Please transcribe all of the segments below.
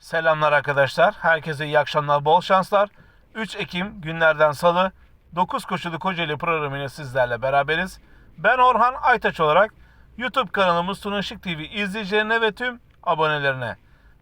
Selamlar arkadaşlar. Herkese iyi akşamlar, bol şanslar. 3 Ekim günlerden salı 9 koşulu Kocaeli programıyla sizlerle beraberiz. Ben Orhan Aytaç olarak YouTube kanalımız Tuna Işık TV izleyicilerine ve tüm abonelerine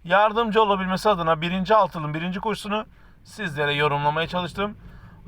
yardımcı olabilmesi adına birinci altının birinci koşusunu sizlere yorumlamaya çalıştım.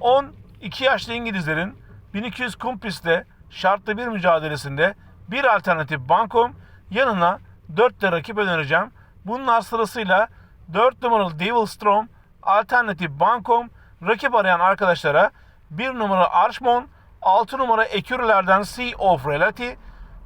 12 yaşlı İngilizlerin 1200 kum pistte şartlı bir mücadelesinde bir alternatif bankom yanına 4 de rakip önereceğim. Bunlar sırasıyla 4 numaralı Devil Storm, alternatif bankom, rakip arayan arkadaşlara 1 numara Archmon, 6 numara Ekürlerden Sea of Reality,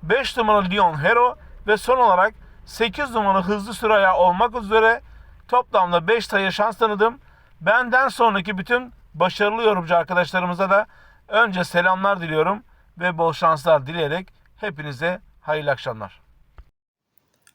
5 numaralı Leon Hero ve son olarak 8 numara hızlı süraya olmak üzere toplamda 5 sayı şans tanıdım. Benden sonraki bütün başarılı yorumcu arkadaşlarımıza da önce selamlar diliyorum ve bol şanslar dileyerek hepinize hayırlı akşamlar.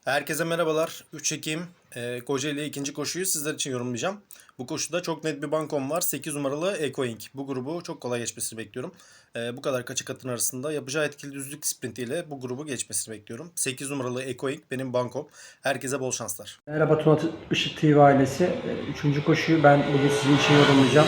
Herkese merhabalar. 3 Ekim e, Kocaeli ikinci koşuyu sizler için yorumlayacağım. Bu koşuda çok net bir bankom var. 8 numaralı Ecoing. Bu grubu çok kolay geçmesini bekliyorum. E, bu kadar kaçık atın arasında yapacağı etkili düzlük sprintiyle bu grubu geçmesini bekliyorum. 8 numaralı Ecoing benim bankom. Herkese bol şanslar. Merhaba Tuna Işık TV ailesi. Ee, Üçüncü koşuyu ben bugün sizin için yorumlayacağım.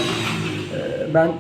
Ee, Ben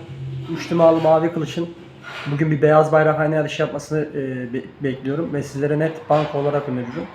üç numaralı Mavi Kılıç'ın bugün bir beyaz bayrak aynı yarışı yapmasını e, be- bekliyorum ve sizlere net banka olarak öneriyorum.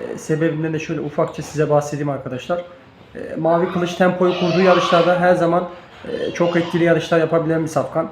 Ee, Sebebinden de şöyle ufakça size bahsedeyim arkadaşlar. Ee, Mavi Kılıç tempoyu kurduğu yarışlarda her zaman e, çok etkili yarışlar yapabilen bir safkan.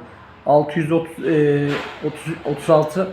630 e, 30 36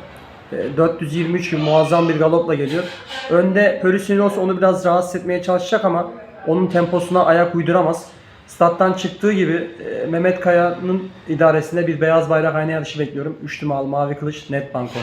e, 423 gibi muazzam bir galopla geliyor. Önde Pörüsinos onu biraz rahatsız etmeye çalışacak ama onun temposuna ayak uyduramaz. Stat'tan çıktığı gibi e, Mehmet Kaya'nın idaresinde bir beyaz bayrak aynı yarışı bekliyorum. 3 numaralı mavi kılıç net banko.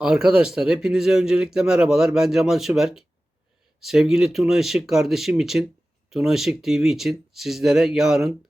Arkadaşlar hepinize öncelikle merhabalar. Ben Cemal Çüberk. Sevgili Tuna Işık kardeşim için, Tuna Işık TV için sizlere yarın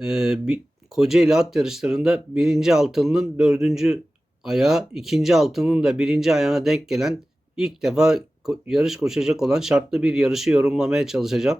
e, bir, Kocaeli at yarışlarında birinci altınının dördüncü ayağı, ikinci altının da birinci ayağına denk gelen ilk defa yarış koşacak olan şartlı bir yarışı yorumlamaya çalışacağım.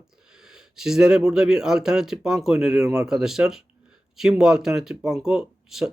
Sizlere burada bir alternatif banko öneriyorum arkadaşlar. Kim bu alternatif banko? Sa-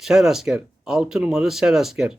e, Serasker. 6 numaralı Serasker.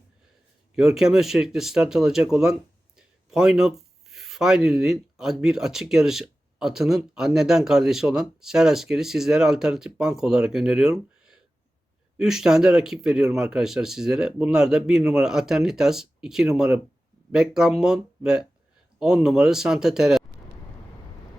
Görkem Özçelik'te start alacak olan Point Final'in bir açık yarış atının anneden kardeşi olan Serasker'i sizlere alternatif bank olarak öneriyorum. 3 tane de rakip veriyorum arkadaşlar sizlere. Bunlar da 1 numara Aternitas, 2 numara Beckgammon ve 10 numara Santa Teresa.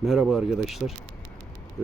Merhaba arkadaşlar. Ee,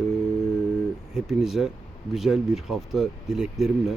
hepinize güzel bir hafta dileklerimle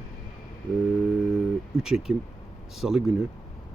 3 Ekim Salı günü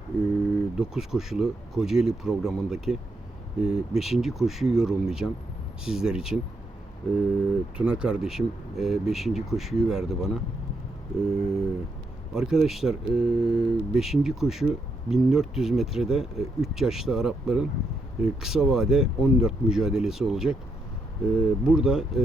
ee, 9 koşulu Kocaeli programındaki 5. koşuyu yorumlayacağım sizler için. Ee, Tuna kardeşim 5. koşuyu verdi bana. Ee, arkadaşlar 5. koşu 1400 metrede 3 yaşlı Arapların e, kısa vade 14 mücadelesi olacak. E, Burada e,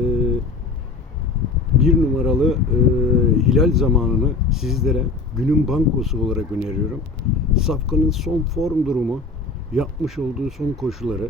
bir numaralı e, hilal zamanını sizlere günün bankosu olarak öneriyorum. Safkan'ın son form durumu, yapmış olduğu son koşuları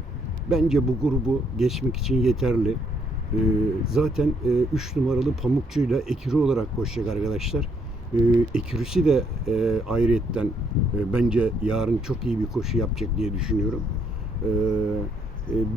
bence bu grubu geçmek için yeterli. E, Zaten 3 numaralı Pamukçu'yla ekürü olarak koşacak arkadaşlar. E, Ekürüsü de e, ayrıyetten e, bence yarın çok iyi bir koşu yapacak diye düşünüyorum.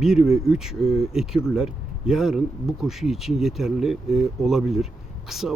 1 ve 3 ekürler yarın bu koşu için yeterli e, olabilir. Kısa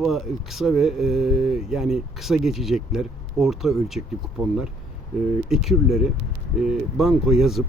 kısa ve e, yani kısa geçecekler, orta ölçekli kuponlar e, ekürleri e, banko yazıp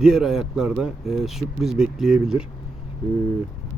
diğer ayaklarda e, sürpriz bekleyebilir. E,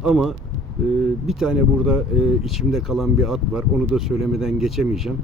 ama e, bir tane burada e, içimde kalan bir at var. Onu da söylemeden geçemeyeceğim.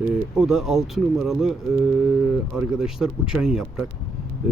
E, o da 6 numaralı e, arkadaşlar uçan yaprak. E,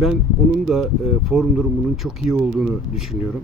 ben onun da e, form durumunun çok iyi olduğunu düşünüyorum.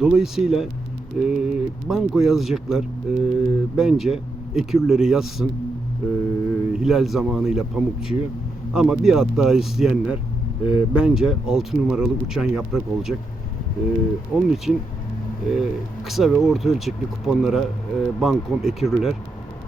Dolayısıyla e, banko yazacaklar. E, bence ekürleri yazsın. E, hilal zamanıyla pamukçuyu. Ama bir at daha isteyenler e, bence 6 numaralı uçan yaprak olacak. E, onun için e, kısa ve orta ölçekli kuponlara e, bankom ekürler.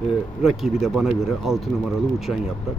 E, rakibi de bana göre 6 numaralı uçan yaprak.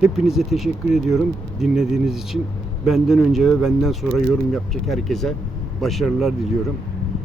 Hepinize teşekkür ediyorum dinlediğiniz için. Benden önce ve benden sonra yorum yapacak herkese başarılar diliyorum.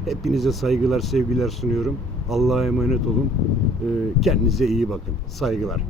Hepinize saygılar, sevgiler sunuyorum. Allah'a emanet olun. Ee, Kendinize iyi bakın. Saygılar.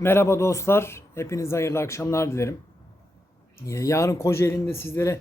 Merhaba dostlar. Hepinize hayırlı akşamlar dilerim. Ee, Yarın Kocaeli'nde sizlere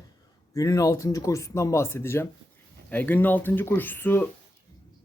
günün 6. koşusundan bahsedeceğim. Ee, Günün 6. koşusu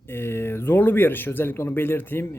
e, zorlu bir yarış. Özellikle onu belirteyim.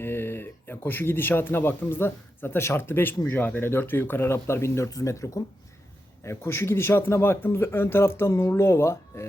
Ya Koşu gidişatına baktığımızda zaten şartlı 5 bir mücadele. 4 ve yukarı Araplar 1400 metre kum. Ee, Koşu gidişatına baktığımızda ön tarafta Nurluova, e,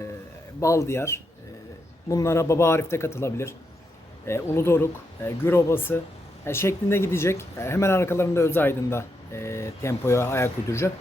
Baldiyar. e, Bunlara Baba Arif de katılabilir e, Uludoruk, e, Gürobası e, şeklinde gidecek. E, hemen arkalarında Özaydın'da e, tempoya ayak uyduracak.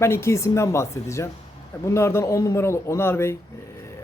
Ben iki isimden bahsedeceğim. E, bunlardan 10 numaralı Onar Bey e,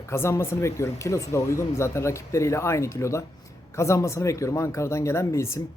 kazanmasını bekliyorum. Kilosu da uygun zaten rakipleriyle aynı kiloda. Kazanmasını bekliyorum. Ankara'dan gelen bir isim.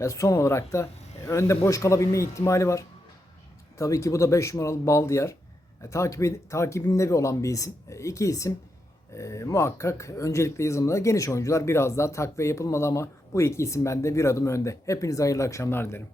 Ve son olarak da e, önde boş kalabilme ihtimali var. Tabii ki bu da 5 numaralı Baldiyar. E, takip, takibimde bir olan bir isim. E, iki isim e, muhakkak öncelikle yazımda geniş oyuncular biraz daha takviye yapılmalı ama bu iki isim bende bir adım önde. Hepinize hayırlı akşamlar dilerim.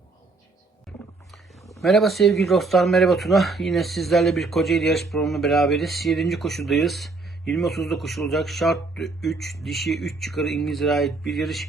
Merhaba sevgili dostlar, merhaba Tuna. Yine sizlerle bir Kocaeli yarış programı beraberiz. 7. koşudayız. 20-30'da koşulacak. Şart 3, dişi 3 çıkarı İngilizlere ait bir yarış.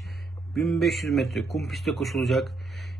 1500 metre kum pistte koşulacak.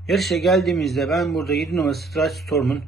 Yarışa geldiğimizde ben burada 7 numara Strike Storm'un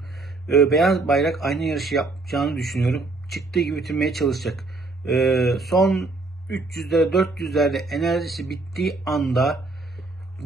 e, beyaz bayrak aynı yarışı yapacağını düşünüyorum. Çıktığı gibi bitirmeye çalışacak. E, son 300'lere 400'lerde enerjisi bittiği anda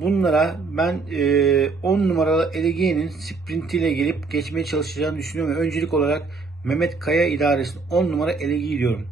Bunlara ben e, 10 numaralı Elege'nin sprintiyle gelip geçmeye çalışacağını düşünüyorum. Ve öncelik olarak Mehmet Kaya idaresinin 10 numara Elege'yi diyorum.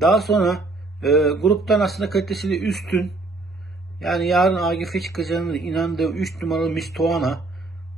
Daha sonra e, gruptan aslında kalitesiyle üstün yani yarın AGF çıkacağına inandığım 3 numaralı Mistoana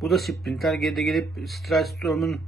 bu da sprinter geride gelip Strastorm'un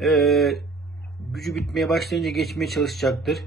e, gücü bitmeye başlayınca geçmeye çalışacaktır.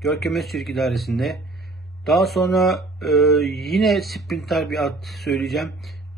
Görkem Özçelik idaresinde. Daha sonra e, yine sprinter bir at söyleyeceğim.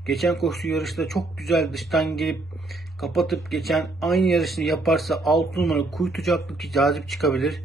Geçen koştuğu yarışta çok güzel dıştan gelip kapatıp geçen aynı yarışını yaparsa 6 numara kuytucaklı ki cazip çıkabilir.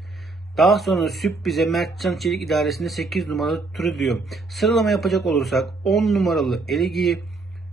Daha sonra sürprize Mertcan Çelik idaresinde 8 numaralı turu diyor. Sıralama yapacak olursak 10 numaralı Elegi,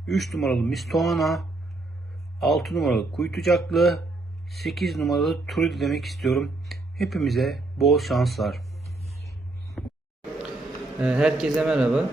3 numaralı Mistohana, 6 numaralı Kuytucaklı, 8 numaralı Turu demek istiyorum. Hepimize bol şanslar. Ee, Herkese merhaba.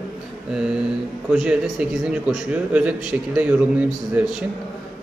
Ee, Kocaeli'de 8. koşuyu özet bir şekilde yorumlayayım sizler için.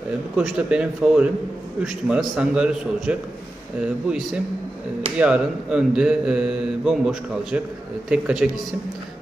Ee, Bu koşuda benim favorim 3 numara Sangaris olacak. Bu isim yarın önde e, bomboş kalacak. E, Tek kaçak isim.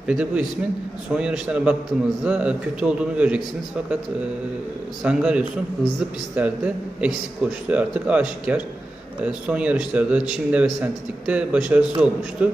Ve de bu ismin son yarışlarına baktığımızda e, kötü olduğunu göreceksiniz. Fakat e, Sangarius'un hızlı pistlerde eksik koştuğu artık aşikar. E, Son yarışlarda çimde ve sentetikte başarısız olmuştu.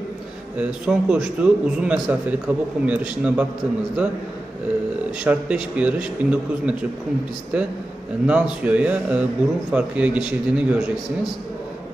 E, Son koştuğu uzun mesafeli kaba kum yarışına baktığımızda e, şart 5 bir yarış 1900 metre kum pistte e, Nansio'ya e, burun farkıya geçildiğini göreceksiniz.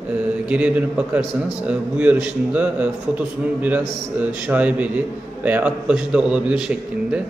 E, Geriye dönüp bakarsanız e, bu yarışında e, fotosunun biraz e, şaibeli veya at başı da olabilir şeklinde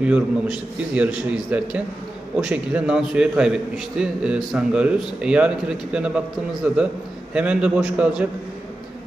e, yorumlamıştık biz yarışı izlerken. O şekilde Nansio'ya kaybetmişti e, Sangarius. E, yarınki rakiplerine baktığımızda da hem önde boş kalacak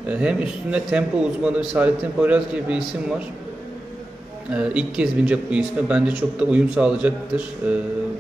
e, hem üstünde tempo uzmanı Saadettin Poyraz gibi bir isim var. E, İlk kez binecek bu isme. Bence çok da uyum sağlayacaktır. E,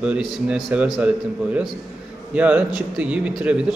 Böyle isimleri sever Saadettin Poyraz. Yarın çıktığı gibi bitirebilir.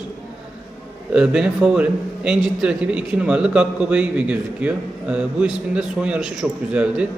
E, Benim favorim en ciddi rakibi 2 numaralı Gakko Bey gibi gözüküyor. E, Bu ismin de son yarışı çok güzeldi.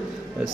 E,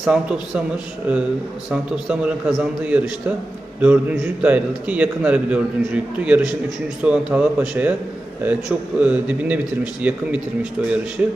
Sound of Summer'ın kazandığı yarışta dördüncülük de ayrıldı ki yakın ara bir dördüncülüktü. Yarışın üçüncüsü olan Talha Paşa'ya e, çok e, dibinde bitirmişti, yakın bitirmişti o yarışı.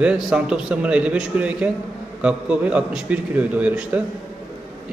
Ve of Summer 55 kiloyken Gakko Bey 61 kiloydu o yarışta.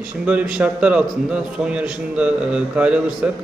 E, Şimdi böyle bir şartlar altında son yarışında kale alırsak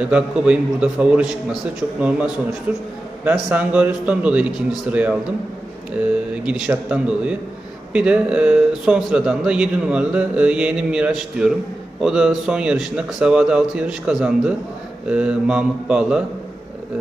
e, Gakko Bey'in burada favori çıkması çok normal sonuçtur. Ben Sangarius'tan dolayı ikinci sıraya aldım. E, gidişattan dolayı. Bir de e, son sıradan da 7 numaralı e, yeğenim Miraç diyorum. O da son yarışında kısa vade 6 yarış kazandı. E, Mahmut Bağ'la. E,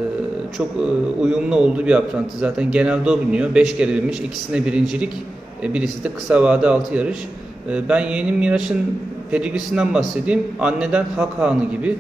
çok e, uyumlu olduğu bir apranti. Zaten genelde o biniyor. 5 kere binmiş. İkisine birincilik. E, birisi de kısa vade 6 yarış. E, ben yeğenim Miraç'ın pedigrisinden bahsedeyim. Anneden Hak Hanı gibi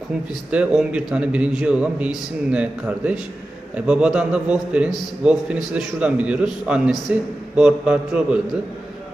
kum pistte 11 tane birinci olan bir isimle kardeş. E, babadan da Wolf Prince. Wolf Prince'i de şuradan biliyoruz. Annesi Bart Bartrober'dı.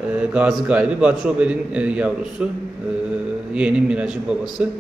E, Gazi Galibi. Bartrober'in e, yavrusu. E, yeğenin Miraç'ın babası.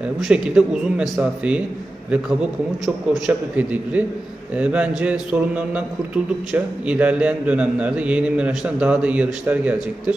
E, bu şekilde uzun mesafeyi ve kaba kumu çok koşacak bir pedigri. E, bence sorunlarından kurtuldukça ilerleyen dönemlerde yeğenin Miraç'tan daha da iyi yarışlar gelecektir.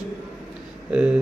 Ee,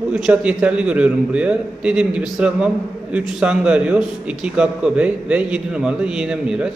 bu 3 at yeterli görüyorum buraya. Dediğim gibi sıralamam 3 Sangaryos, 2 Gakko Bey ve 7 numaralı Yeğenim Miraç.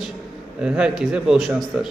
Ee, herkese bol şanslar.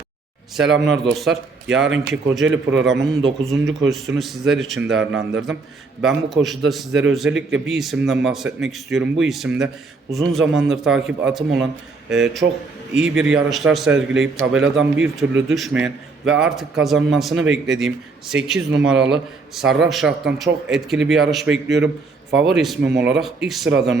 Selamlar dostlar. Yarınki Kocaeli programının 9. koşusunu sizler için değerlendirdim. Ben bu koşuda sizlere özellikle bir isimden bahsetmek istiyorum. Bu isimde uzun zamandır takip atım olan e, çok iyi bir yarışlar sergileyip tabeladan bir türlü düşmeyen ve artık kazanmasını beklediğim 8 numaralı Sarraf Şah'tan çok etkili bir yarış bekliyorum. Favori ismim olarak ilk sıradan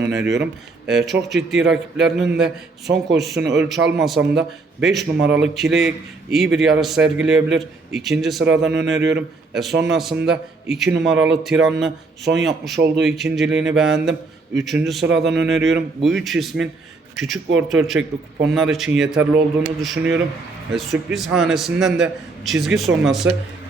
öneriyorum. Ee, çok ciddi rakiplerinin de son koşusunu ölçü almasam da 5 numaralı Kileyik iyi bir yarış sergileyebilir. İkinci sıradan öneriyorum. E, sonrasında 2 numaralı Tiranlı son yapmış olduğu ikinciliğini beğendim. Üçüncü sıradan öneriyorum. Bu üç ismin küçük orta ölçekli kuponlar için yeterli olduğunu düşünüyorum. Ve sürpriz hanesinden de çizgi sonrası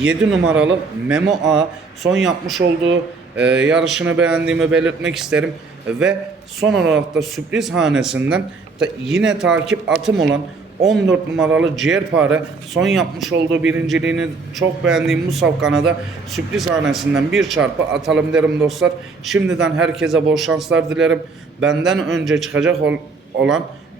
7 numaralı Memo A son yapmış olduğu e, yarışını beğendiğimi belirtmek isterim. Ve son olarak da sürpriz hanesinden da yine takip atım olan 14 numaralı Ciğerpare son yapmış olduğu birinciliğini çok beğendiğim bu safkana da sürpriz hanesinden bir çarpı atalım derim dostlar. Şimdiden herkese bol şanslar dilerim. Benden önce çıkacak ol- olan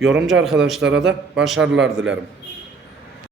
yorumcu arkadaşlara da başarılar dilerim.